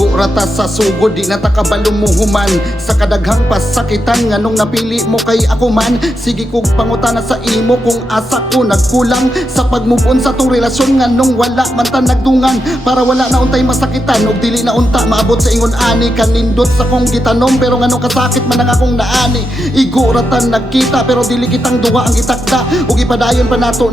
rata sa sugod di natakabalumuhuman Sa kadaghang pasakitan nganong napili mo kay ako man? Sige kog pangutana sa imo kung asa ko nagkulang. Sa pag-move on sa tong relasyon nganong wala man ta nagdungan? Para wala na untay masakitan ug dili na unta maabot sa ingon ani. Kanindot sa kong gitanom pero nganong kasakit man ang akong naani? Igo ratan nagkita pero dili kitang duwa ang itakda. Ug ipadayon pa nato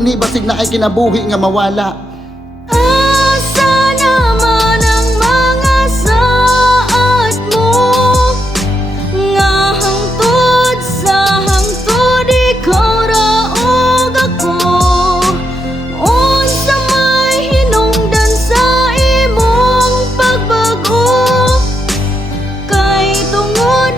ni basig na ay kinabuhi nga mawala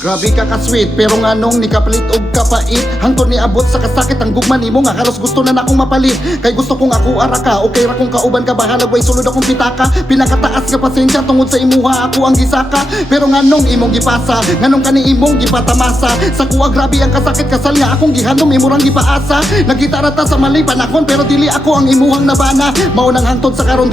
Grabe ka ka-sweet pero nganong ni kapalit og kapait Hangtod ni abot sa kasakit ang gugman nimo nga halos gusto na nakong mapalit. Kay gusto kong ako ara ka okay ra kung kauban ka bahala way sulod akong pitaka. Pinakataas nga pasensya tungod sa imuha ako ang gisaka. Pero nganong imong gipasa nganong kani imong gipatamasa Sa kuwa grabe ang kasakit kasal nga akong gihanom imurang gipaasa. Nagkita rata sa maling panahon pero dili ako ang imuhang nabana. Mao nang hangtod sa karon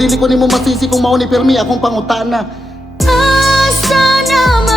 dili ko nimo masisi kung mao ni permi akong pangutana. Asa ang